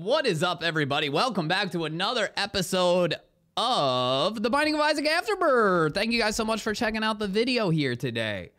What is up, everybody? Welcome back to another episode of The Binding of Isaac Afterbirth. Thank you guys so much for checking out the video here today.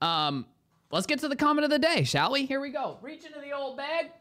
um, let's get to the comment of the day, shall we? Here we go. Reach into the old bag.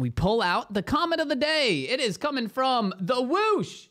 We pull out the comment of the day. It is coming from The Whoosh.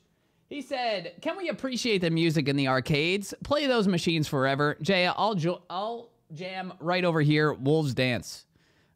He said, "Can we appreciate the music in the arcades? Play those machines forever." Jay, I'll I'll jam right over here. Wolves dance.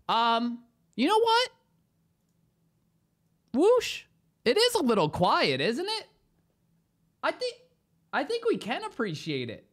Um, you know what? Whoosh. It is a little quiet, isn't it? I think I think we can appreciate it.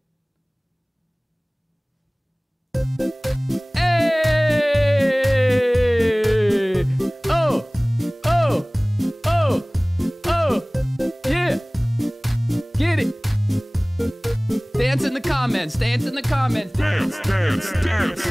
Comments. Dance in the comments. Dance, dance, dance.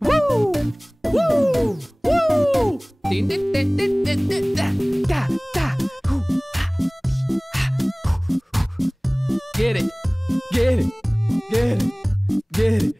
Woo! Woo! Woo! Din, din, din, din, din, din, da, da, da. Hoo, ha, ha, hoo, hoo. Get it. Get it. Get it. Get it.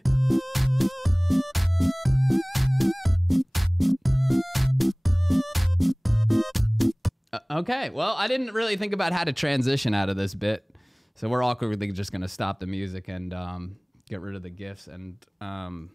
Uh, Okay, well, I didn't really think about how to transition out of this bit. So we're awkwardly just going to stop the music and um, get rid of the gifs. And um,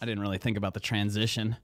I didn't really think about the transition.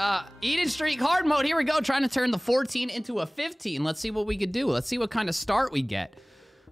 Uh, Eden Streak hard mode. Here we go. Trying to turn the 14 into a 15. Let's see what we could do. Let's see what kind of start we get.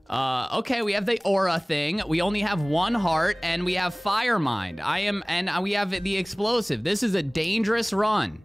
Uh, okay, we have the aura thing. We only have one heart, and we have fire mind. I am, and we have the explosive. This is a dangerous run.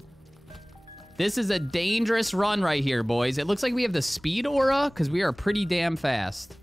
This is a dangerous run right here, boys. It looks like we have the speed aura, because we are pretty damn fast.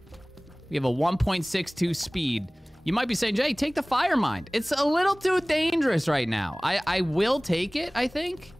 We have a 1.62 speed. You might be saying, Jay, take the fire mind. It's a little too dangerous right now. I, I will take it, I think.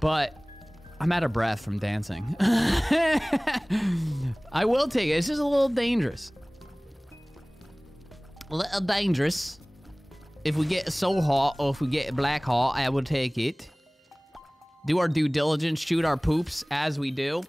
But I'm out of breath from dancing. I will take it. It's just a little dangerous. A little dangerous. If we get so hot or if we get black hot, I will take it. Do our due diligence, shoot our poops as we do.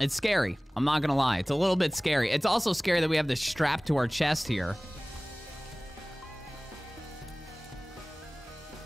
It's scary. I'm not gonna lie. It's a little bit scary. It's also scary that we have this strap to our chest here.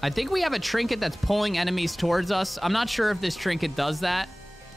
I think we have a trinket that's pulling enemies towards us. I'm not sure if this trinket does that.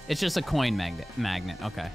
It's just a coin magnet. Magnet. Okay.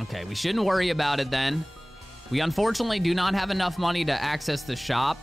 Okay, we shouldn't worry about it then. We unfortunately do not have enough money to access the shop.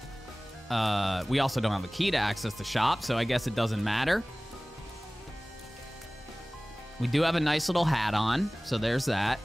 Uh, we also don't have a key to access the shop, so I guess it doesn't matter. We do have a nice little hat on, so there's that.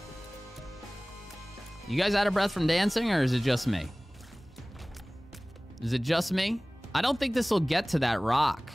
You guys out of breath from dancing, or is it just me? Is it just me? I don't think this will get to that rock.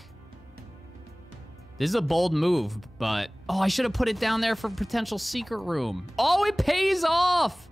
This is a bold move, but... Oh, I should have put it down there for potential secret room. Oh, it pays off!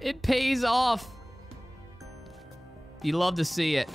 It pays off. You love to see it.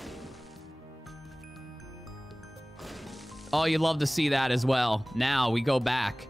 Oh, you love to see that as well. Now we go back.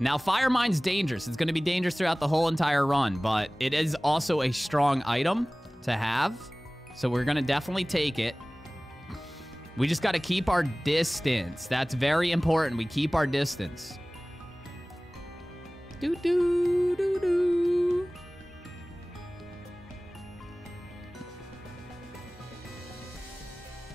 Now, Fire Mind's dangerous. It's going to be dangerous throughout the whole entire run, but it is also a strong item to have. So we're going to definitely take it. We just got to keep our distance. That's very important. We keep our distance. Do do do do.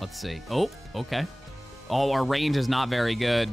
Let's see. Oh, okay. Oh, our range is not very good.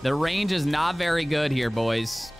The range is not very good here, boys.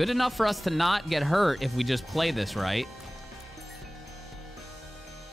Good enough for us to not get hurt if we just play this right.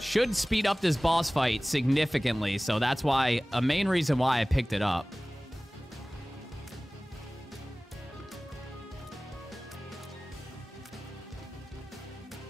Should speed up this boss fight significantly, so that's why, a main reason why I picked it up.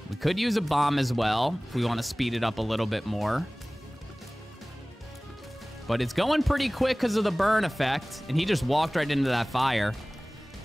We could use a bomb as well if we want to speed it up a little bit more. But it's going pretty quick because of the burn effect, and he just walked right into that fire.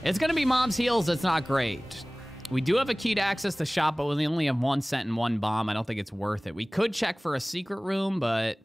It's going to be Mom's Heels. That's not great. We do have a key to access the shop, but we only have one cent and one bomb. I don't think it's worth it. We could check for a secret room, but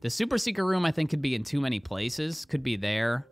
the super secret room, I think, could be in too many places. Could be there.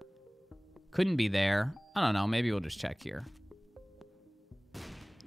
Couldn't be there. I don't know. Maybe we'll just check here.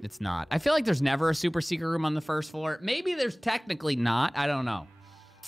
It's not. I feel like there's never a super secret room on the first floor. Maybe there's technically not. I don't know.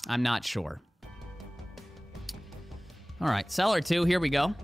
I'm not sure. All right, cellar two. Here we go.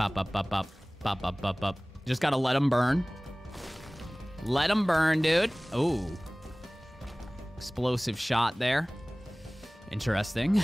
Bop, bop, bop, bop, bop, bop, bop, bop. Just gotta let them burn. Let them burn, dude. Ooh. Explosive shot there. Interesting.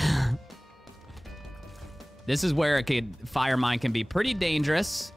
this is where a could, fire mind can be pretty dangerous.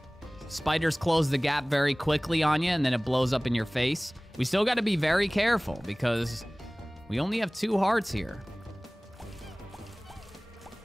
Spiders close the gap very quickly on you, and then it blows up in your face. We still got to be very careful because we only have two hearts here.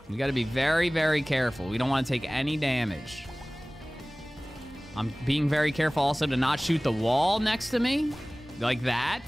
We got to be very, very careful. We don't want to take any damage. I'm being very careful also to not shoot the wall next to me. Like that.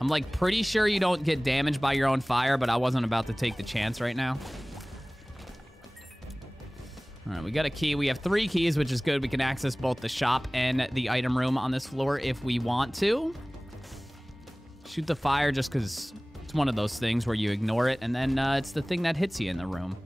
I'm like pretty sure you don't get damaged by your own fire, but I wasn't about to take the chance right now. All right, we got a key. We have three keys, which is good. We can access both the shop and the item room on this floor if we want to. Shoot the fire just because it's one of those things where you ignore it, and then uh, it's the thing that hits you in the room.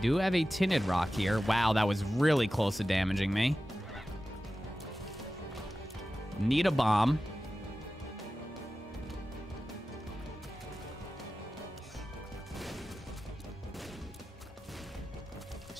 Do have a tinted rock here. Wow, that was really close to damaging me. Need a bomb.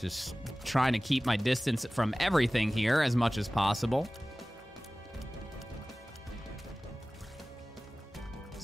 Just trying to keep my distance from everything here as much as possible.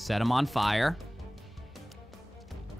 Set him on fire.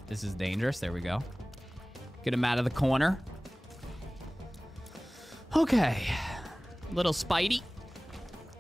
This is dangerous. There we go. Get him out of the corner. Okay. Little Spidey.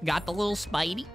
Got the little Spidey.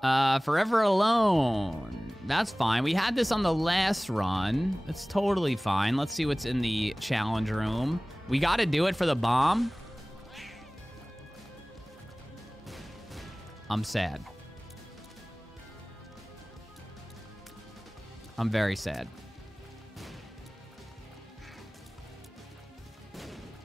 Uh, Forever Alone. That's fine. We had this on the last run. It's totally fine. Let's see what's in the challenge room. We got to do it for the bomb. I'm sad. I'm very sad.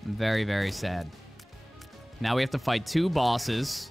I'm very, very sad. Now we have to fight two bosses.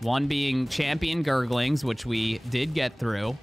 One being Champion Gurglings, which we did get through.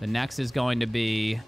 The next is going to be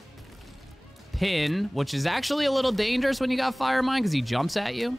Pin, which is actually a little dangerous when you got Fire Mind because he jumps at you.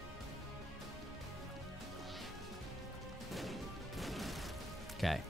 Okay.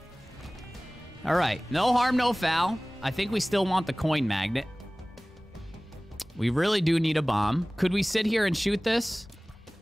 All right. No harm, no foul. I think we still want the coin magnet. We really do need a bomb. Could we sit here and shoot this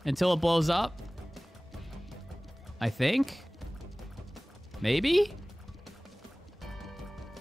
until it blows up? I think. Maybe?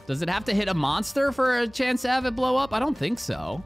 Does it have to hit a monster for a chance to have it blow up? I don't think so.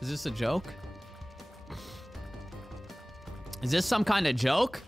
Is this a joke? Is this some kind of joke?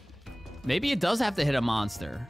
Maybe it does have to hit a monster.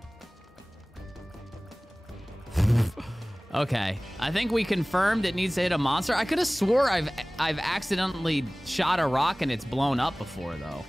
okay. I think we confirmed it needs to hit a monster. I could have swore I've I've accidentally shot a rock and it's blown up before, though.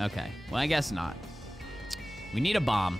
Okay. Well, I guess not. We need a bomb.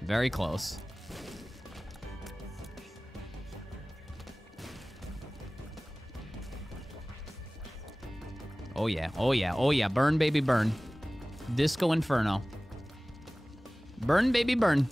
Very close. Oh, yeah. Oh, yeah. Oh, yeah. Burn, baby, burn. Disco Inferno. Burn, baby, burn.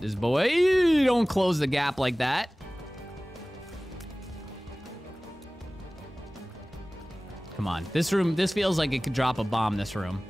This boy, don't close the gap like that. Come on. This room, this feels like it could drop a bomb, this room.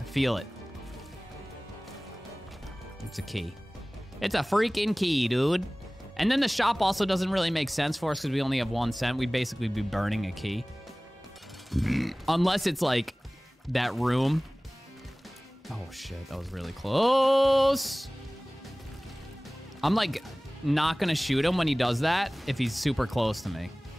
I feel it. It's a key. It's a freaking key, dude. And then the shop also doesn't really make sense for us because we only have one cent. We'd basically be burning a key. Unless it's like that room. Oh shit, that was really close. I'm like not gonna shoot him when he does that if he's super close to me.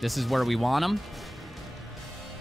This is where we want him.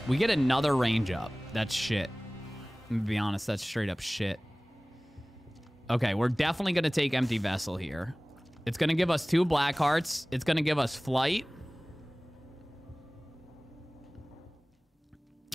We get another range up. That's shit. I'm gonna be honest, that's straight up shit. Okay, we're definitely going to take Empty Vessel here. It's going to give us two black hearts. It's going to give us flight.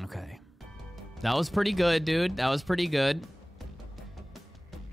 Okay. That was pretty good, dude. That was pretty good.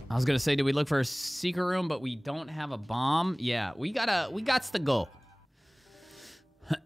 I was gonna say, do we look for a secret room, but we don't have a bomb? Yeah, we gotta, we got to go.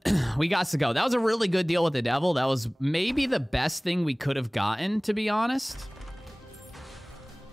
we got to go. That was a really good deal with the devil. That was maybe the best thing we could have gotten, to be honest.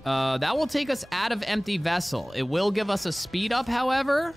Uh, that will take us out of empty vessel. It will give us a speed up, however.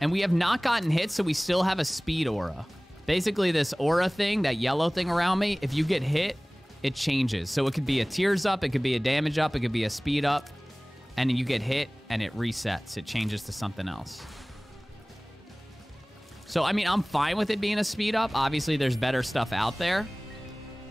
And we have not gotten hit, so we still have a speed aura. Basically, this aura thing, that yellow thing around me, if you get hit, it changes. So it could be a tears up, it could be a damage up, it could be a speed up. And you get hit, and it resets. It changes to something else. So, I mean, I'm fine with it being a speed up. Obviously, there's better stuff out there.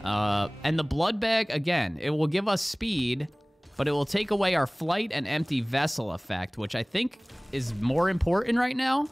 Uh, and the blood bag, again, it will give us speed, but it will take away our flight and empty vessel effect, which I think is more important right now.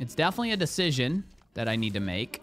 It's definitely a decision that I need to make.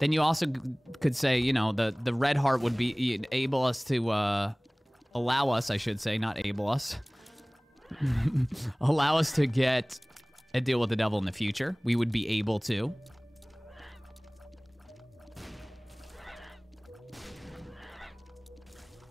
Then you also could say, you know, the, the red heart would be able us to, uh, allow us, I should say, not able us. allow us to get a deal with the devil in the future. We would be able to.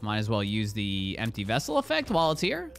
Might as well use the empty vessel effect while it's here.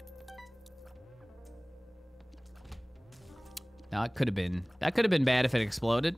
Now, it could have been... That could have been bad if it exploded.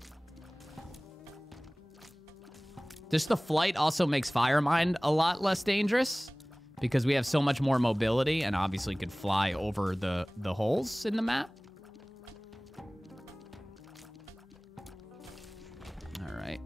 Just the flight also makes Firemind a lot less dangerous because we have so much more mobility and obviously could fly over the, the holes in the map. All right.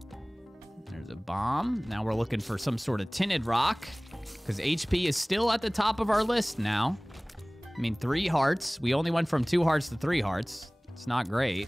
There's a bomb. Now we're looking for some sort of tinted rock because HP is still at the top of our list now. I mean, three hearts. We only went from two hearts to three hearts. It's not great.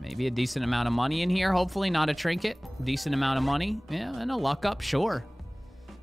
Maybe a decent amount of money in here. Hopefully not a trinket. Decent amount of money. Yeah, and a luck up. Sure.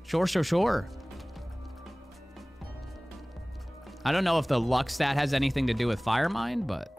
Sure, sure, sure. I don't know if the luck stat has anything to do with Firemind, but...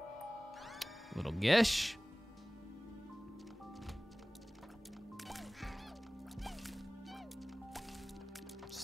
Little Gish.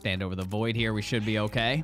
Stand over the void here. We should be okay.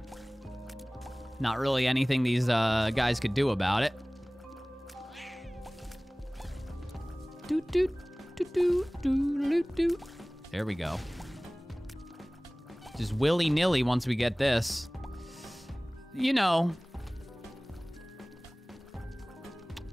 Not really anything these uh, guys could do about it. There we go. Just willy-nilly once we get this. You know.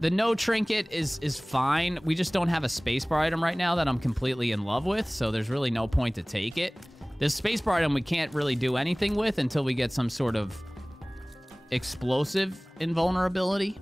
The no trinket is is fine. We just don't have a spacebar item right now that I'm completely in love with, so there's really no point to take it. This spacebar item we can't really do anything with until we get some sort of explosive invulnerability.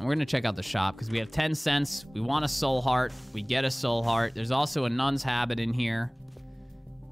we're going to check out the shop because we have 10 cents. We want a soul heart. We get a soul heart. There's also a nun's habit in here.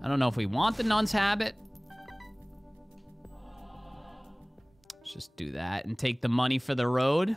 I don't know if we want the nun's habit. Let's just do that and take the money for the road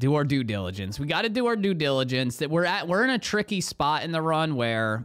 do our due diligence. We got to do our due diligence. That we're at we're in a tricky spot in the run where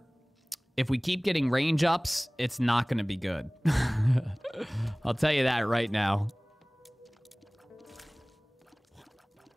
if we keep getting range ups, it's not going to be good. I'll tell you that right now.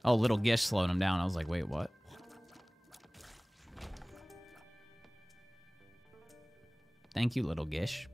Oh, little Gish slowed him down. I was like, wait, what? Thank you, little Gish.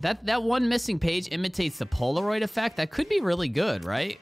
That that one missing page imitates the Polaroid effect. That could be really good, right?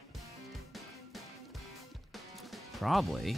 Probably.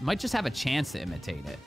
Might just have a chance to imitate it.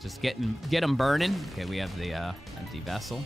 Just getting get them burning. Okay, we have the uh, empty vessel.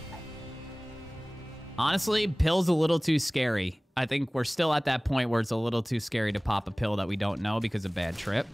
Honestly, pill's a little too scary. I think we're still at that point where it's a little too scary to pop a pill that we don't know because of bad trip.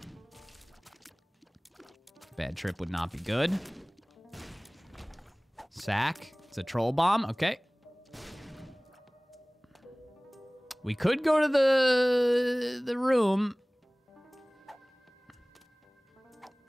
Bad trip would not be good. Sack. It's a troll bomb. Okay. We could go to the the room.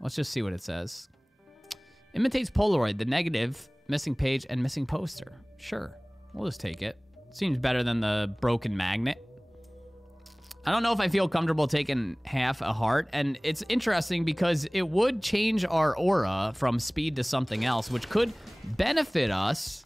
Let's just see what it says. Imitates Polaroid, the negative, missing page, and missing poster. Sure. We'll just take it. Seems better than the broken magnet. I don't know if I feel comfortable taking half a heart, and it's interesting because it would change our aura from speed to something else, which could benefit us.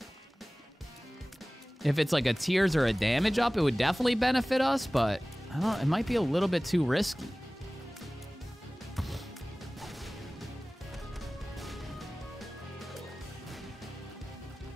If it's like a tears or a damage up, it would definitely benefit us, but I don't, it might be a little bit too risky.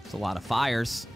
It's a lot of fires.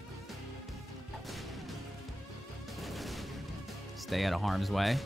Stay out of harm's way.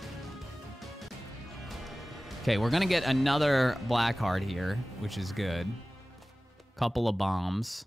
Okay, we're gonna get another black heart here, which is good. Couple of bombs.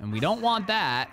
And we don't want that.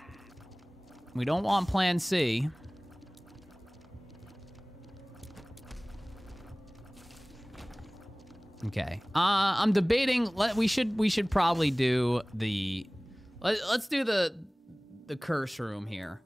We don't want plan C. Okay. Uh, I'm debating. Let we should we should probably do the. Let, let's do the the curse room here.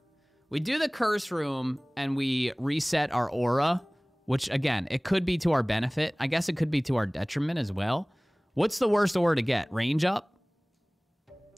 We do the curse room and we reset our aura, which again it could be to our benefit. I guess it could be to our detriment as well. What's the worst aura to get? Range up.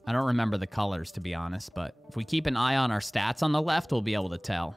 I don't remember the colors to be honest, but if we keep an eye on our stats on the left, we'll be able to tell.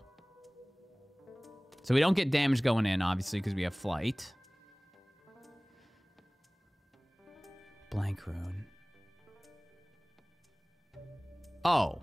So we don't get damage going in, obviously, because we have flight. Blank rune. Oh.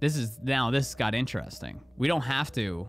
This is now this got interesting. We don't have to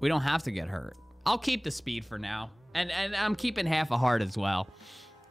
we don't have to get hurt. I'll keep the speed for now. And and I'm keeping half a heart as well.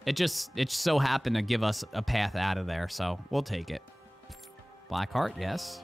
It just it just so happened to give us a path out of there, so we'll take it. Black heart, yes.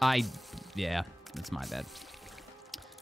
I yeah, that's my bad.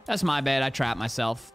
That's my bad. I trapped myself.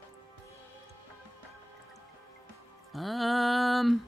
Um,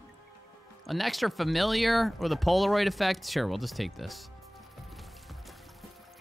an extra familiar or the Polaroid effect? Sure, we'll just take this.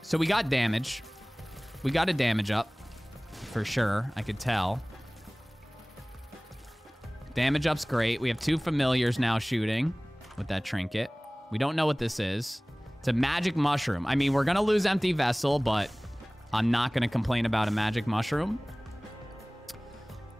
So we got damage. We got a damage up. For sure. I could tell. Damage up's great. We have two familiars now shooting with that trinket. We don't know what this is. It's a magic mushroom. I mean, we're going to lose empty vessel, but I'm not going to complain about a magic mushroom.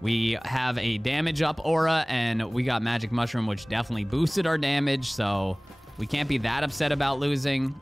We have a damage up aura, and we got Magic Mushroom, which definitely boosted our damage, so we can't be that upset about losing.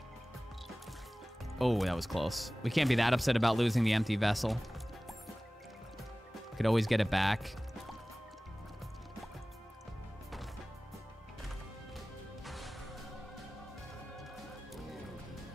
Oh, that was close. We can't be that upset about losing the empty vessel. Could always get it back.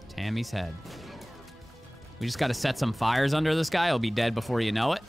Tammy's head. We just got to set some fires under this guy. He'll be dead before you know it.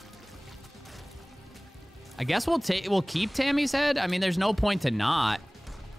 I guess we'll take we'll keep Tammy's head. I mean, there's no point to not,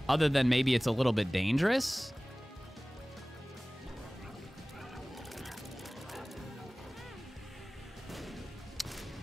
other than maybe it's a little bit dangerous.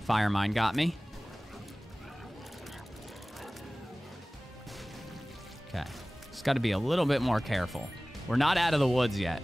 Fire mind got me. Okay. Just got to be a little bit more careful. We're not out of the woods yet.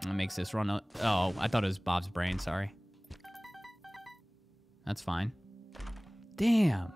That makes this run... Oh, I thought it was Bob's brain. Sorry. That's fine. Damn.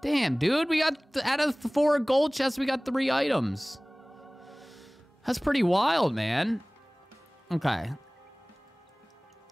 Damn, dude. We got, out of four gold chests, we got three items. That's pretty wild, man. Okay.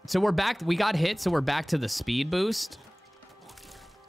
So we're back. We got hit, so we're back to the speed boost.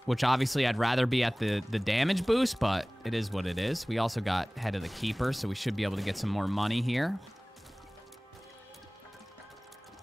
Which obviously I'd rather be at the, the damage boost, but it is what it is. We also got head of the keeper, so we should be able to get some more money here.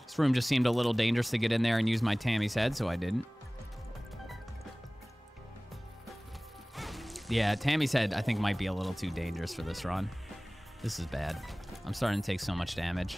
This room just seemed a little dangerous to get in there and use my Tammy's head, so I didn't. Yeah, Tammy's head, I think, might be a little too dangerous for this run. This is bad. I'm starting to take so much damage.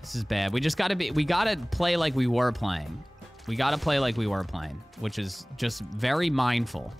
This is bad. We just got to be... We got to play like we were playing. We got to play like we were playing, which is just very mindful.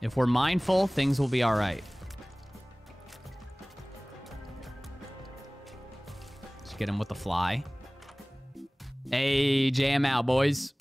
If we're mindful, things will be all right. Let's get him with the fly. Hey, jam out, boys.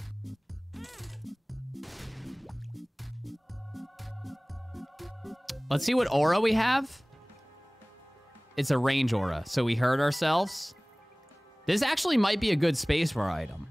Let's see what aura we have. It's a range aura, so we hurt ourselves. This actually might be a good spacebar item.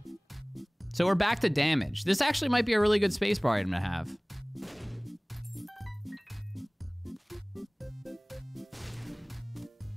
So we're back to damage. This actually might be a really good spacebar item to have.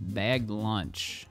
Bagged lunch.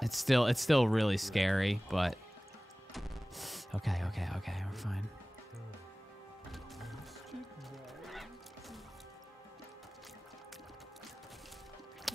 It's still it's still really scary, but okay, okay, okay, we're fine.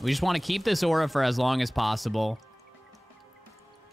We just want to keep this aura for as long as possible.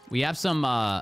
We have some uh,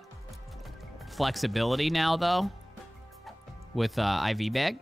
flexibility now, though, with uh, IV bag.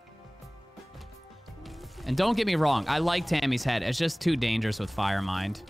And don't get me wrong, I like Tammy's head. It's just too dangerous with Fire Mind.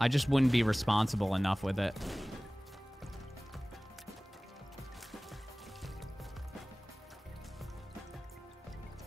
I just wouldn't be responsible enough with it.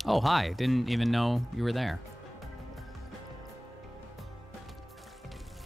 Oh, hi. Didn't even know you were there.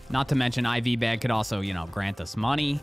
Not to mention IV bag could also, you know, grant us money.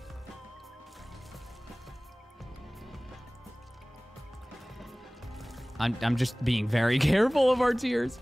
I'm, I'm just being very careful of our tears.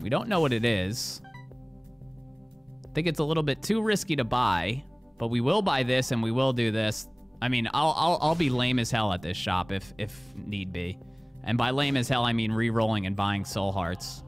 We don't know what it is. I think it's a little bit too risky to buy, but we will buy this and we will do this. I mean, I'll, I'll, I'll be lame as hell at this shop if, if need be. And by lame as hell, I mean re-rolling and buying soul hearts.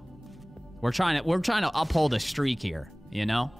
We're trying to, we're trying to uphold a streak here, you know?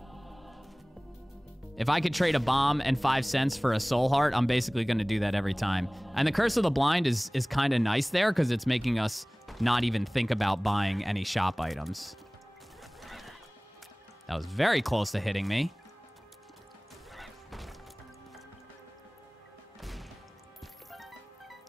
If I could trade a bomb and five cents for a soul heart, I'm basically going to do that every time. And the Curse of the Blind is, is kind of nice there because it's making us not even think about buying any shop items. That was very close to hitting me.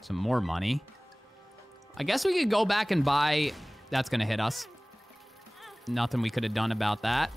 Some more money. I guess we could go back and buy... That's going to hit us. Nothing we could have done about that.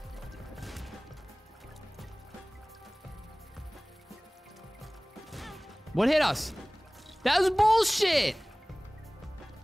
What hit us? That was bullshit!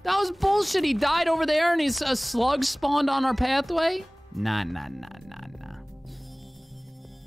That was bullshit. He died over there and he's a slug spawned on our pathway? Nah, nah, nah, nah, nah.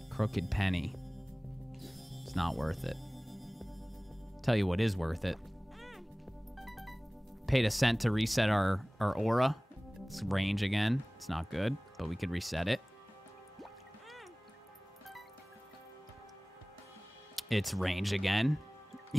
Crooked penny. It's not worth it. Tell you what is worth it. Paid a cent to reset our, our aura. It's range again. It's not good, but we could reset it. It's range again.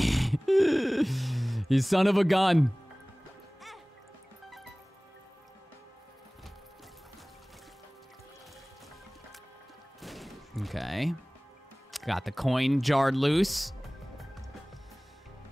you son of a gun. Okay. Got the coin jarred loose.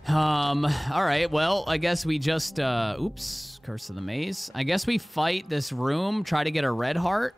Um, all right, well, I guess we just, uh, oops, Curse of the Maze. I guess we fight this room, try to get a red heart,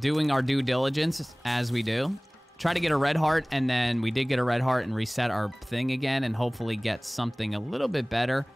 doing our due diligence as we do. Try to get a red heart, and then we did get a red heart and reset our thing again and hopefully get something a little bit better.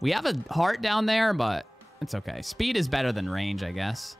We have a heart down there, but it's okay. Speed is better than range, I guess.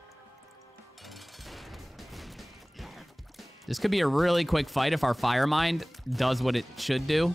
This could be a really quick fight if our Fire Mind does what it should do.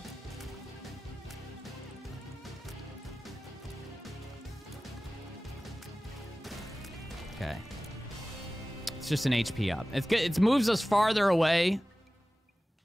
It's just an HP up. It's good. It moves us farther away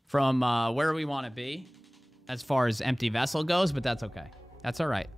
from uh, where we want to be as far as empty vessel goes, but that's okay. That's all right.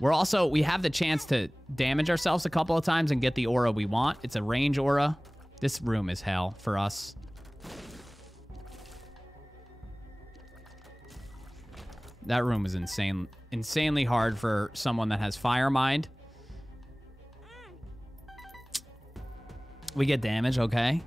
We're also, we have the chance to damage ourselves a couple of times and get the aura we want. It's a range aura. This room is hell for us. That room is insane, insanely hard for someone that has Fire Mind. We get damage, okay.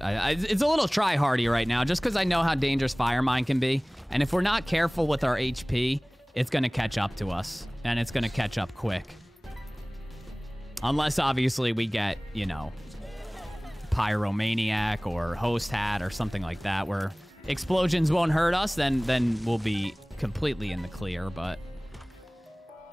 I, I, it's a little try-hardy right now, just because I know how dangerous Fire Mind can be. And if we're not careful with our HP, it's going to catch up to us. And it's going to catch up quick. Unless, obviously, we get, you know, Pyromaniac or Host Hat or something like that, where explosions won't hurt us, then, then we'll be completely in the clear. But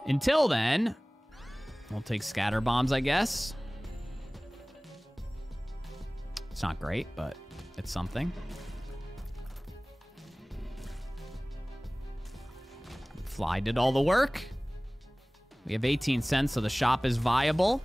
until then, we'll take Scatter Bombs, I guess. It's not great, but it's something. Fly did all the work. We have 18 cents, so the shop is viable.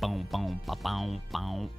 Boom, boom, ba, boom, boom.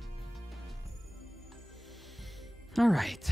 All right.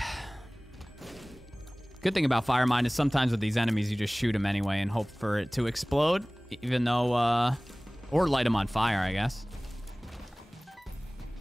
Good thing about Fire Mind is sometimes with these enemies, you just shoot them anyway and hope for it to explode, even though, uh, or light them on fire, I guess.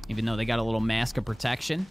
Even though they got a little mask of protection.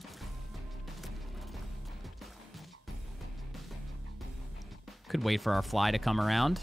Could wait for our fly to come around.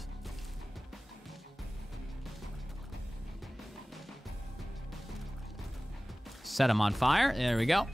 Set him on fire. There we go.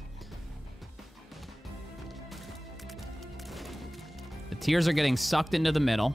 The tears are getting sucked into the middle,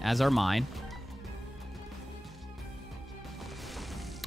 as are mine.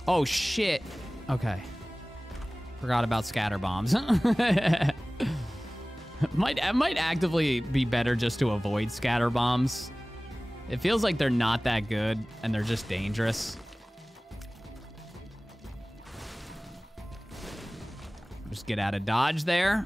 Oh, shit. Okay. Forgot about scatter bombs. might it might actively be better just to avoid scatter bombs. It feels like they're not that good and they're just dangerous. Just get out of dodge there.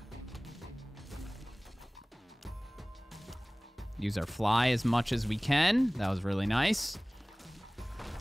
Use our fly as much as we can. That was really nice.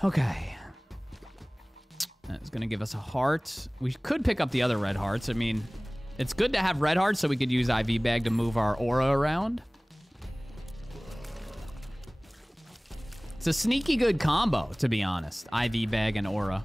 Okay. That's going to give us a heart. We could pick up the other red hearts. I mean, it's good to have red hearts so we could use IV bag to move our aura around. It's a sneaky good combo, to be honest. IV bag and aura.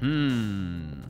Hmm.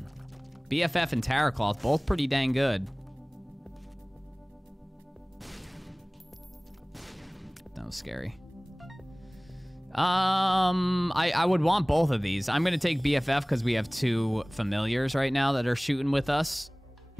BFF and Tarot Cloth, both pretty dang good. That was scary. Um, I, I would want both of these. I'm going to take BFF because we have two familiars right now that are shooting with us.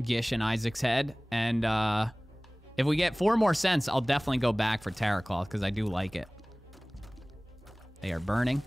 Gish and Isaac's head. And uh, if we get four more cents, I'll definitely go back for Tarot Cloth because I do like it. They are burning.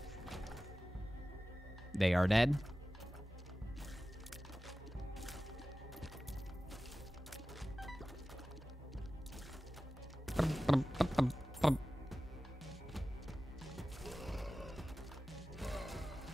They are dead.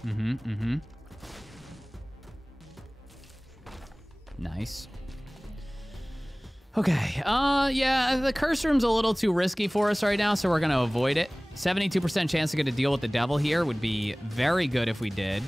Mm-hmm, mm-hmm. Nice. Okay, uh, yeah, the curse room's a little too risky for us right now, so we're gonna avoid it. 72% chance to get a deal with the devil here would be very good if we did.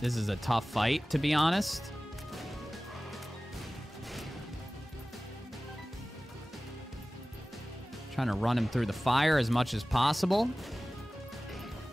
This is a tough fight, to be honest. Trying to run him through the fire as much as possible.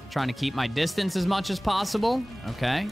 Trying to keep my distance as much as possible. Okay.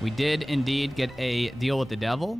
We did indeed get a deal with the devil.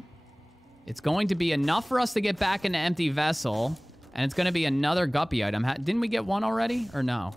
It's going to be enough for us to get back into empty vessel. And it's going to be another guppy item. Didn't we get one already? Or no?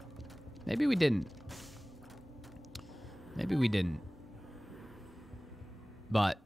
Maybe we didn't. Maybe we didn't. But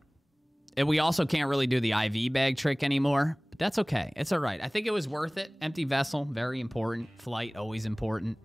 we also can't really do the IV bag trick anymore. But that's okay. It's all right. I think it was worth it. Empty vessel, very important. Flight, always important.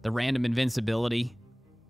The random invincibility,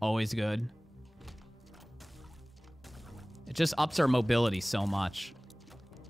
always good. It just ups our mobility so much.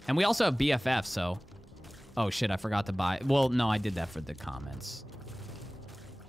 And we also have BFF, so... Oh, shit, I forgot to buy... Well, no, I did that for the comments.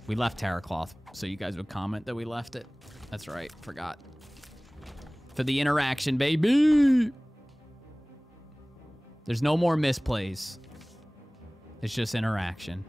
We left Tarot Cloth, so you guys would comment that we left it. That's right, forgot. For the interaction, baby! There's no more misplays. It's just interaction.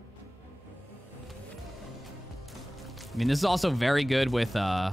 I mean, this is also very good with, uh,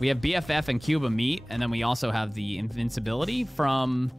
we have BFF and Cube of Meat, and then we also have the invincibility from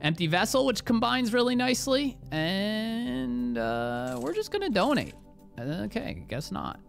Empty Vessel, which combines really nicely. And, uh, we're just gonna donate. Okay, guess not.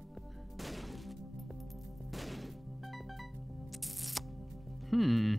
Hmm.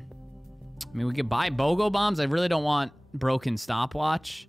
I mean, we could buy BOGO bombs. I really don't want broken stopwatch.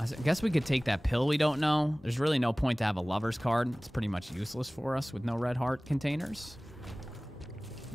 I guess we could take that pill we don't know. There's really no point to have a lover's card. It's pretty much useless for us with no red heart containers.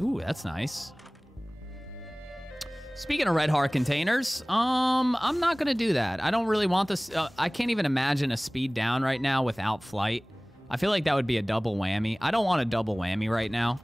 Ooh, that's nice. Speaking of red heart containers, um, I'm not going to do that. I don't really want this. Uh, I can't even imagine a speed down right now without flight. I feel like that would be a double whammy. I don't want a double whammy right now.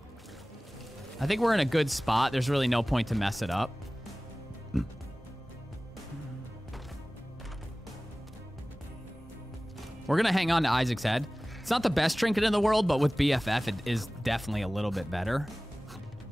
I think we're in a good spot. There's really no point to mess it up. We're going to hang on to Isaac's head. It's not the best trinket in the world, but with BFF, it is definitely a little bit better.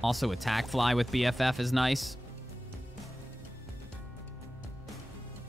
Also, attack fly with BFF is nice.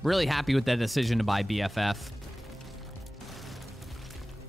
Really happy with that decision to buy BFF.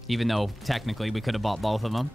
Even though, technically, we could have bought both of them.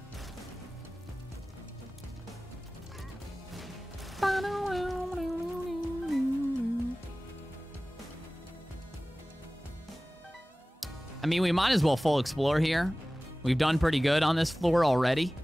I mean, we might as well full explore here. We've done pretty good on this floor already.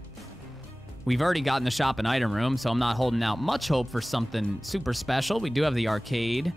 We've already gotten the shop and item room, so I'm not holding out much hope for something super special. We do have the arcade.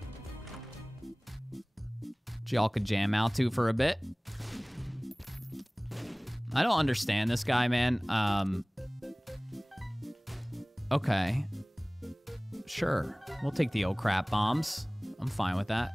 Y'all could jam out to for a bit. I don't understand this guy, man. Um, okay. Sure. We'll take the old crap bombs. I'm fine with that.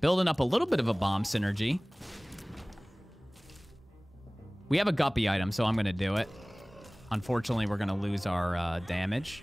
Building up a little bit of a bomb synergy. We have a guppy item, so I'm going to do it. Unfortunately, we're going to lose our uh, damage.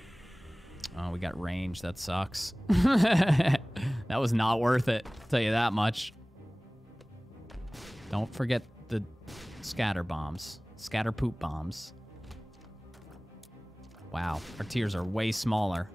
Oh, we got range. That sucks. that was not worth it. I'll tell you that much. Don't forget the scatter bombs. Scatter poop bombs. Wow, our tears are way smaller.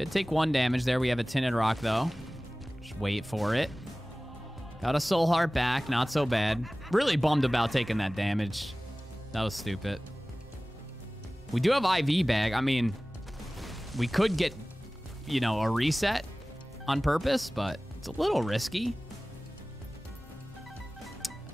Did take one damage there. We have a tinted rock, though. Just wait for it. Got a soul heart back. Not so bad. Really bummed about taking that damage. That was stupid. We do have IV bag. I mean, we could get, you know, a reset on purpose, but it's a little risky.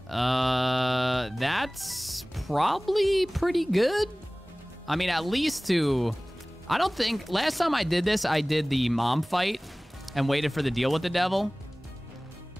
Uh, that's probably pretty good. I mean, at least to... I don't think... Last time I did this, I did the mom fight and waited for the deal with the devil.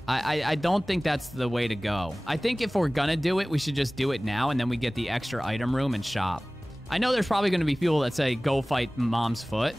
I, I, I don't think that's the way to go. I think if we're gonna do it, we should just do it now, and then we get the extra item room and shop. I know there's probably gonna be people that say, go fight mom's foot.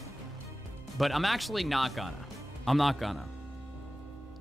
But I'm actually not gonna. I'm not gonna.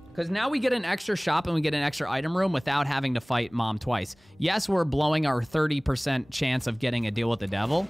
Because now we get an extra shop and we get an extra item room without having to fight mom twice. Yes, we're blowing our 30% chance of getting a deal with the devil.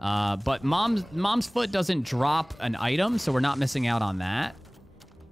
Uh, but mom's, mom's foot doesn't drop an item, so we're not missing out on that.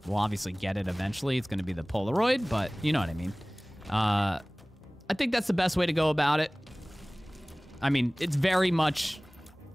We'll obviously get it eventually. It's going to be the Polaroid, but you know what I mean. Uh, I think that's the best way to go about it. I mean, it's very much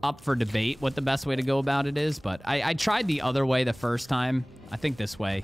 up for debate what the best way to go about it is, but I, I tried the other way the first time. I think this way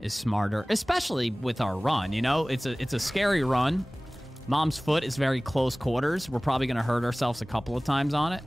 is smarter, especially with our run, you know? It's a, it's a scary run. Mom's foot is very close quarters. We're probably going to hurt ourselves a couple of times on it.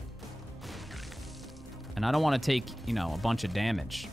And I don't want to take, you know, a bunch of damage.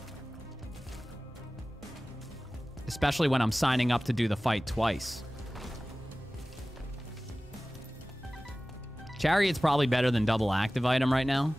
Especially when I'm signing up to do the fight twice. Chariot's probably better than double active item right now.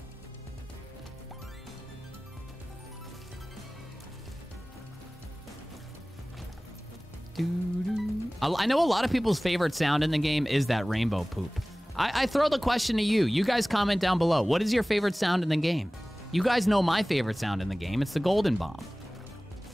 I know a lot of people's favorite sound in the game is that rainbow poop. I, I, throw the question to you. You guys comment down below. What is your favorite sound in the game? You guys know my favorite sound in the game. It's the golden bomb.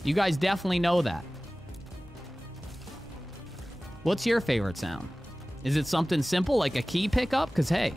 You guys definitely know that. What's your favorite sound? Is it something simple like a key pickup? Because, hey,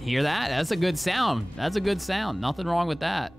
hear that? That's a good sound. That's a good sound. Nothing wrong with that.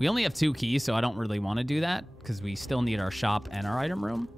We only have two keys, so I don't really want to do that because we still need our shop and our item room.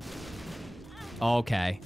Okay.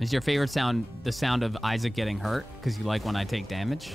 Is your favorite sound the sound of Isaac getting hurt? Because you like when I take damage?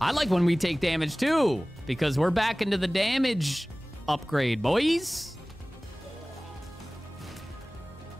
I like when we take damage too, because we're back into the damage upgrade, boys.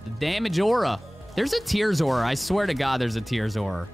The damage aura. There's a Tears aura. I swear to God, there's a Tears aura.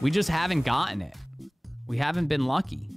We just haven't gotten it. We haven't been lucky.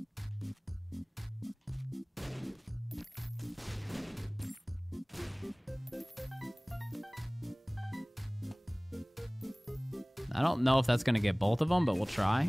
I don't know if that's going to get both of them, but we'll try.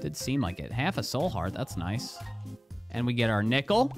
Did seem like it. Half a soul heart. That's nice. And we get our nickel.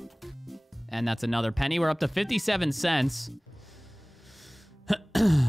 And that's another penny. We're up to 57 cents.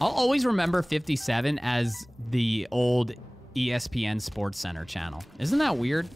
I'll always remember 57 as the old ESPN Sports Center channel. Isn't that weird?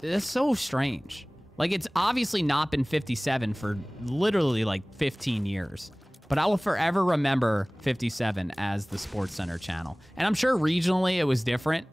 That's so strange. Like, it's obviously not been 57 for literally like 15 years. But I will forever remember 57 as the Sports Center channel. And I'm sure regionally it was different.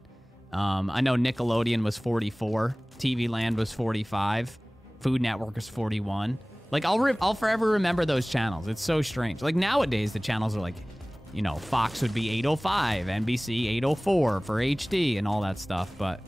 Um, I know Nickelodeon was 44. TV Land was 45. Food Network was 41. Like, I'll, I'll forever remember those channels. It's so strange. Like, nowadays, the channels are like you know, Fox would be 805, NBC 804 for HD and all that stuff, but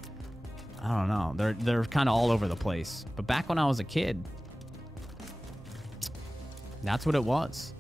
I don't know. They're they're kind of all over the place. But back when I was a kid, that's what it was.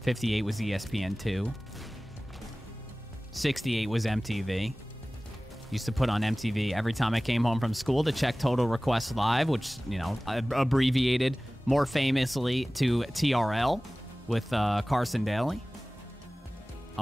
58 was ESPN2. 68 was MTV. Used to put on MTV every time I came home from school to check Total Request Live, which, you know, abbreviated more famously to TRL with uh, Carson Daly.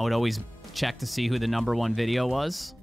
I would always check to see who the number one video was.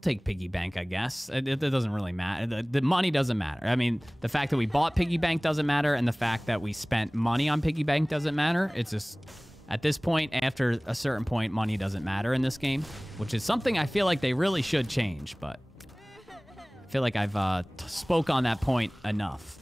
take piggy bank, I guess. It, it, it doesn't really matter. The, the money doesn't matter. I mean, the fact that we bought piggy bank doesn't matter, and the fact that we spent money on piggy bank doesn't matter. It's just at this point, after a certain point, money doesn't matter in this game, which is something I feel like they really should change. But I feel like I've uh, spoke on that point enough.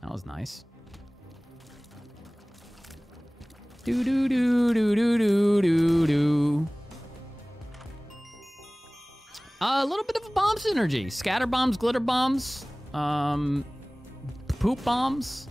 That was nice. Do do do do do do do do. A little bit of a bomb synergy. Scatter bombs, glitter bombs, um, poop bombs.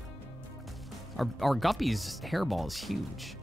Our, our Guppy's hairball is huge.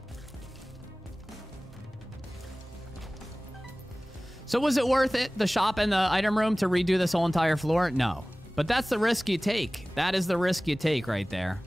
So was it worth it, the shop and the item room, to redo this whole entire floor? No. But that's the risk you take. That is the risk you take right there.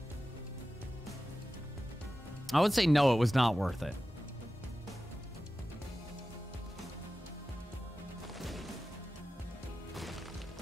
I would say no, it was not worth it.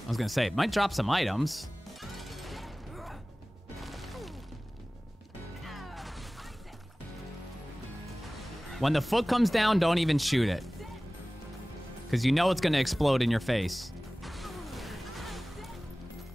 I was going to say, it might drop some items. When the foot comes down, don't even shoot it. Because you know it's going to explode in your face.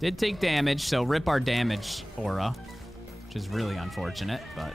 Did take damage, so rip our damage aura. Which is really unfortunate, but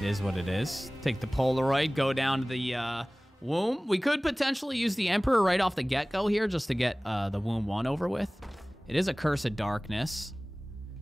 it is what it is. Take the Polaroid, go down to the uh, womb. We could potentially use the Emperor right off the get-go here just to get uh, the womb 1 over with. It is a Curse of Darkness.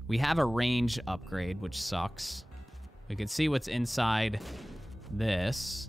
We have a range upgrade, which sucks. We can see what's inside this.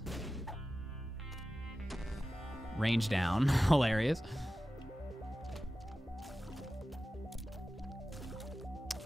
Range down. Hilarious.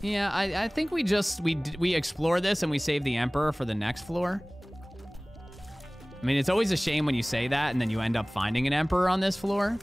Yeah, I, I think we just, we, we explore this and we save the Emperor for the next floor. I mean, it's always a shame when you say that and then you end up finding an Emperor on this floor.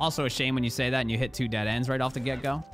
Also a shame when you say that and you hit two dead ends right off the get-go.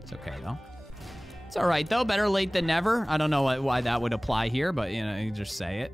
It's okay, though. It's all right, though. Better late than never. I don't know why, that would apply here, but, you know, you just say it.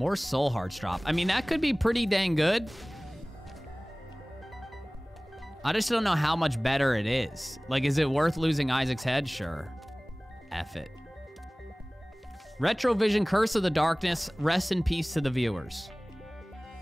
More soul hearts drop. I mean, that could be pretty dang good. I just don't know how much better it is. Like, is it worth losing Isaac's head? Sure. F it. Retrovision Curse of the Darkness. Rest in peace to the viewers.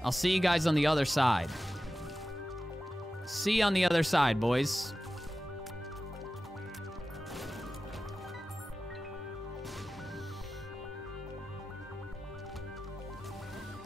I'll see you guys on the other side. See you on the other side, boys.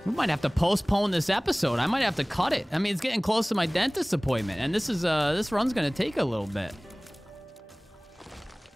We might have to postpone this episode. I might have to cut it. I mean, it's getting close to my dentist appointment, and this is uh this run's gonna take a little bit.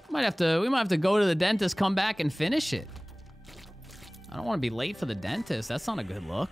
Might have to we might have to go to the dentist, come back, and finish it. I don't want to be late for the dentist. That's not a good look.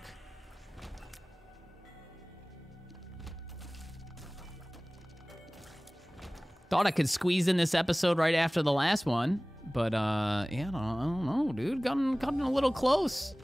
Thought I could squeeze in this episode right after the last one, but uh, yeah, I don't, I don't know, dude. Gotten, gotten a little close.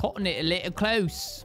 Cutting it a little close.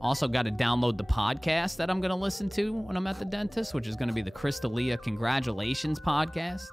Also got to download the podcast that I'm going to listen to when I'm at the dentist, which is going to be the Chris D'Elia Congratulations podcast.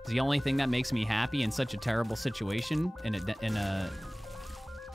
It's the only thing that makes me happy in such a terrible situation in a, in a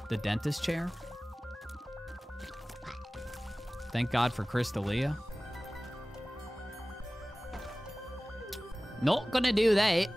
the dentist chair. Thank God for Chris D'Elia. Not gonna do that.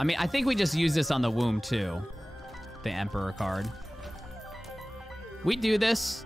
I mean, I think we just use this on the womb too. The Emperor card. We do this.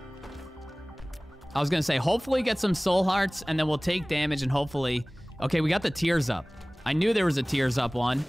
I was gonna say, hopefully get some soul hearts, and then we'll take damage and hopefully... Okay, we got the tears up. I knew there was a tears up one.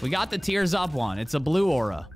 We got the tears up one. It's a blue aura.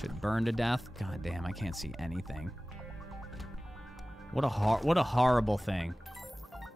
Should burn to death. God damn, I can't see anything. What a hor what a horrible thing.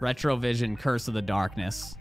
Retrovision, Curse of the Darkness.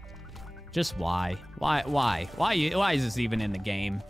Just why? Why? Why? Why? Why is this even in the game?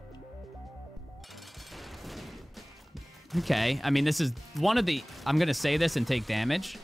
Okay, I mean, this is one of the... I'm going to say this and take damage.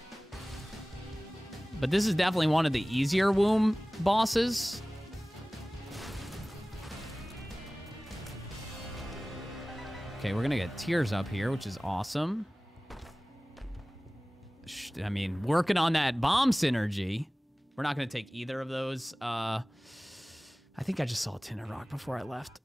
But this is definitely one of the easier womb bosses. Okay, we're going to get tears up here, which is awesome. I mean, working on that bomb synergy. We're not going to take either of those uh, I think I just saw a tinted rock before I left.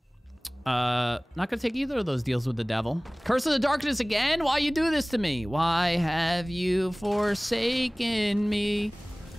Uh, not gonna take either of those deals with the devil. Curse of the darkness again? Why you do this to me? Why have you forsaken me?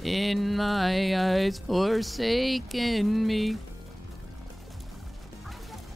In my eyes, forsaken me.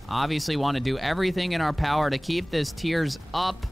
Obviously want to do everything in our power to keep this tears up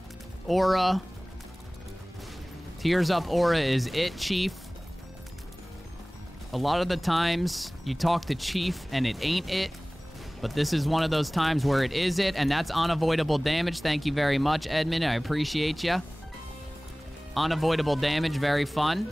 aura. Tears up aura is it, Chief. A lot of the times you talk to Chief and it ain't it. But this is one of those times where it is it, and that's unavoidable damage. Thank you very much, Edmund. I appreciate you. Unavoidable damage, very fun.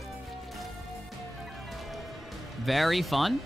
Very fun.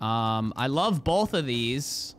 Um, I love both of these.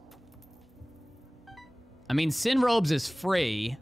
I mean, Sin Robes is free.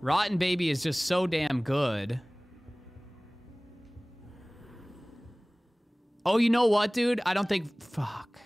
Rotten Baby is just so damn good. Oh, you know what, dude? I don't think... Fuck.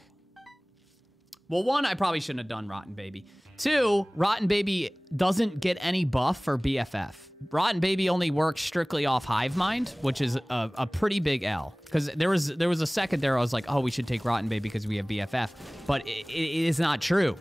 Well, one, I probably shouldn't have done Rotten Baby. Two, Rotten Baby doesn't get any buff for BFF. Rotten Baby only works strictly off Hive Mind, which is a, a pretty big L. Because there was there was a second there I was like, oh, we should take Rotten Baby because we have BFF. But it, it is not true.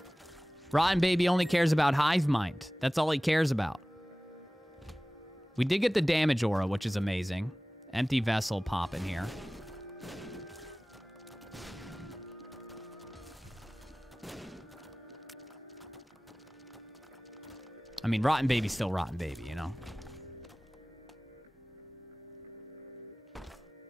Rotten Baby only cares about Hive Mind. That's all he cares about. We did get the damage aura, which is amazing. Empty vessel pop in here. I mean, Rotten Baby's still Rotten Baby, you know?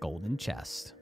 Golden chest.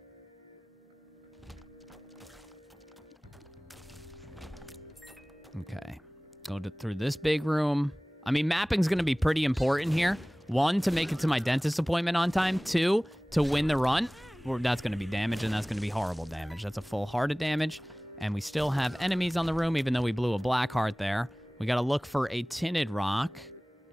Okay. Go to, through this big room. I mean, mapping's going to be pretty important here. One, to make it to my dentist appointment on time. Two, to win the run. That's going to be damage, and that's going to be horrible damage. That's a full heart of damage. And we still have enemies on the room, even though we blew a black heart there. We got to look for a tinted rock.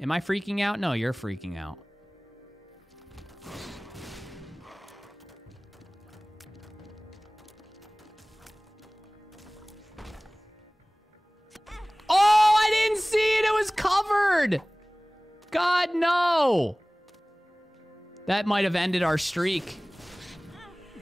Am I freaking out? No, you're freaking out. I didn't see it. It was covered. God, no. That might have ended our streak.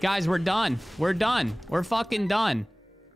Guys, we're done. We're done. We're fucking done.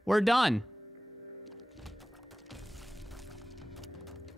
We're done.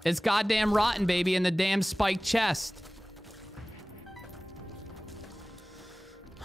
It's goddamn rotten, baby, in the damn spiked chest.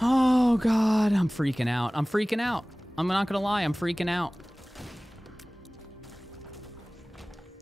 Oh, God. I'm freaking out. I'm freaking out. I'm not gonna lie. I'm freaking out.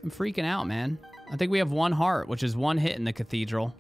I'm freaking out, man. I think we have one heart, which is one hit in the cathedral.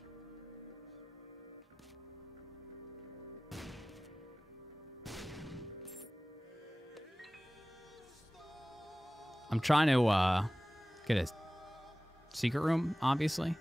I'm trying to uh, get a secret room, obviously.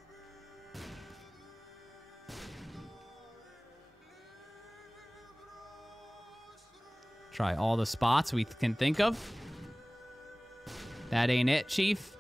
Try all the spots we can think of. That ain't it, Chief.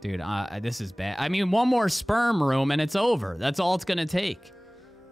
Dude, uh, this is bad. I mean, one more sperm room and it's over. That's all it's going to take.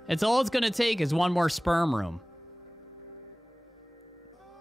It's all it's going to take is one more sperm room.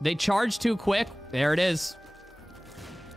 They charge too quick. There it is.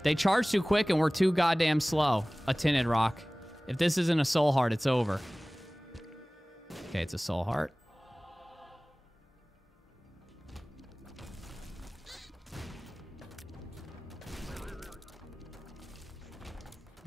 They charge too quick and we're too goddamn slow. A tinted rock. If this isn't a soul heart, it's over. Okay, it's a soul heart.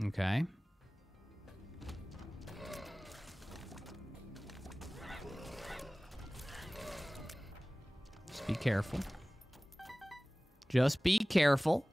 Okay. Just be careful. Just be careful.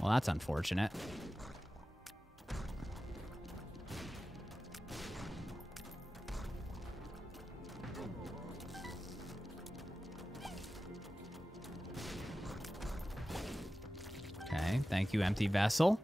Well, that's unfortunate. Thank you, Empty Vessel.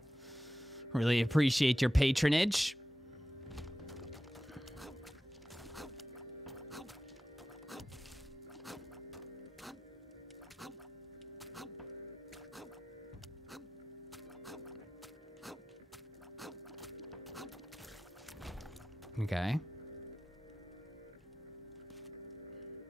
Really appreciate your patronage. Okay.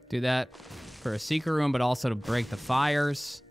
Do that for a secret room, but also to break the fires.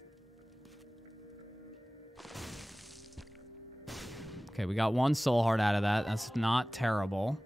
Okay, we got one soul heart out of that. That's not terrible.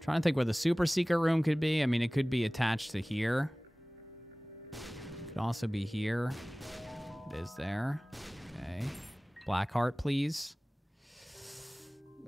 Trying to think where the super secret room could be. I mean, it could be attached to here. Could also be here. It is there. Okay. Black heart, please.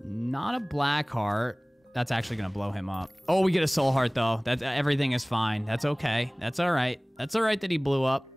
Not a black heart. That's actually going to blow him up. Oh, we get a soul heart, though. That's, everything is fine. That's okay. That's all right. That's all right that he blew up.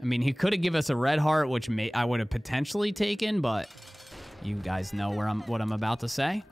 I mean, he could have given us a red heart, which may I would have potentially taken, but you guys know where I'm what I'm about to say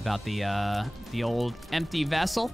about the uh, the old empty vessel.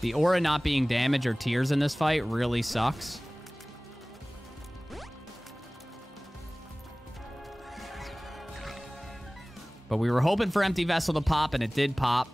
The aura not being damaged or tears in this fight really sucks. But we were hoping for empty vessel to pop, and it did pop.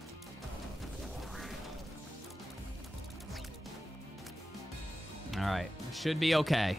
Should be okay.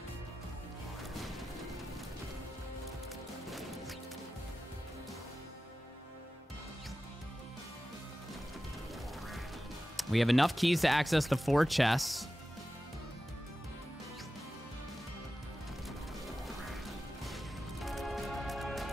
We have enough keys to access the four chests.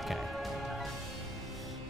Okay.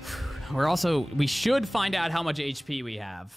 We're also... We should find out how much HP we have.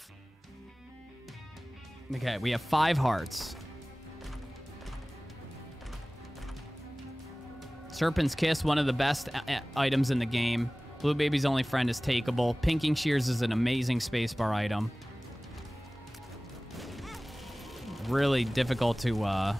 Okay, we have five hearts. Serpent's Kiss, one of the best items in the game. Blue Baby's only friend is takeable. Pinking Shears is an amazing spacebar item. Really difficult to uh,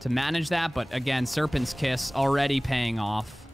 to manage that, but again, Serpent's Kiss already paying off.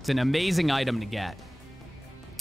It's an amazing item to get.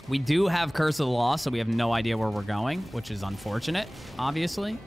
We do have Curse of the Lost, so we have no idea where we're going, which is unfortunate, obviously.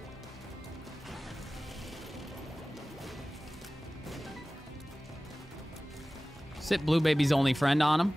Sit Blue Baby's only friend on him.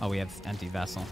Oh, we have empty vessel.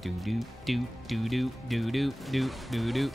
Do do do do do do do do do do.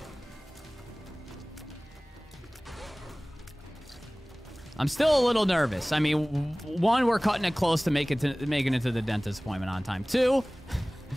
I'm still a little nervous. I mean, one, we're cutting it close to make it to making it to the dentist appointment on time. Two,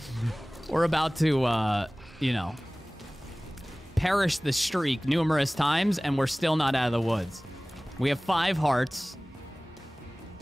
we're about to, uh, you know, perish the streak numerous times, and we're still not out of the woods. We have five hearts.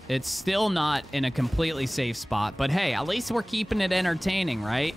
It's still not in a completely safe spot, but hey, at least we're keeping it entertaining, right?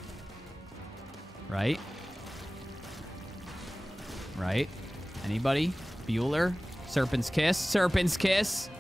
Right? Right? Anybody? Bueller? Serpent's Kiss? Serpent's Kiss?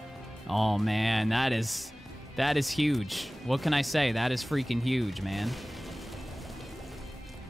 Oh, man, that is... That is huge. What can I say? That is freaking huge, man.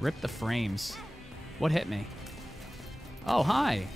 Rip the frames. What hit me? Oh, hi.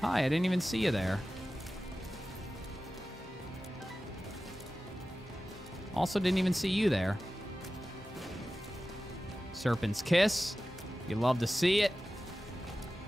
Hi, I didn't even see you there. Also didn't even see you there. Serpent's Kiss. You love to see it.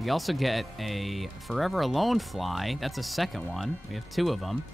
We also get a Forever Alone fly. That's a second one. We have two of them.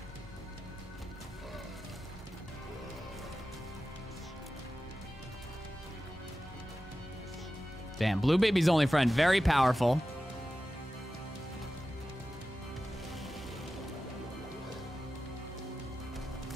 Damn, Blue Baby's only friend. Very powerful.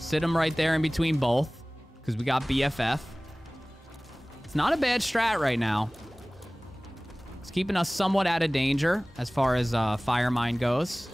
Sit him right there in between both. Because we got BFF. It's not a bad strat right now. It's keeping us somewhat out of danger as far as uh, Fire Mind goes.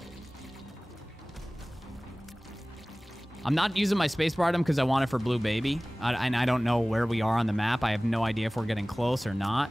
I'm not using my spacebar item because I want it for Blue Baby. I, and I don't know where we are on the map. I have no idea if we're getting close or not.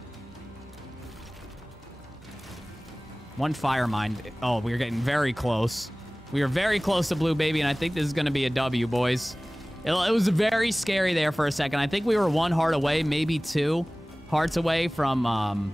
One Fire Mind. Oh, we're getting very close. We are very close to Blue Baby, and I think this is going to be a W, boys. It, it, was very scary there for a second. I think we were one heart away, maybe two hearts away from um,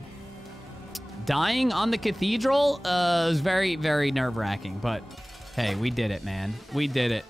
dying on the cathedral. Uh, it was very, very nerve-wracking, but hey, we did it, man. We did it.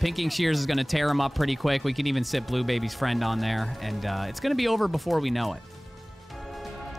Pinking Shears is going to tear him up pretty quick. We can even sit Blue Baby's friend on there, and uh, it's going to be over before we know it.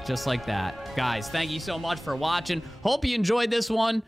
Just like that. Guys, thank you so much for watching. Hope you enjoyed this one.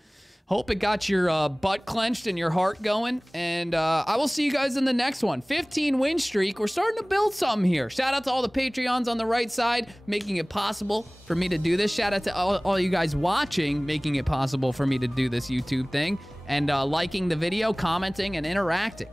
Hope it got your uh, butt clenched and your heart going. And uh, I will see you guys in the next one. 15 win streak. We're starting to build something here. Shout out to all the Patreons on the right side, making it possible for me to do this. Shout out to all, all you guys watching, making it possible for me to do this YouTube thing. And uh, liking the video, commenting, and interacting.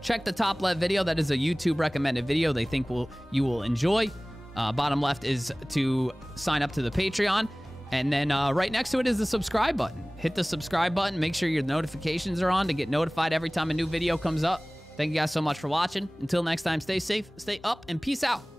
Check the top left video. That is a YouTube recommended video they think will you will enjoy. Uh, bottom left is to sign up to the Patreon. And then uh, right next to it is the subscribe button. Hit the subscribe button. Make sure your notifications are on to get notified every time a new video comes up. Thank you guys so much for watching. Until next time, stay safe, stay up, and peace out.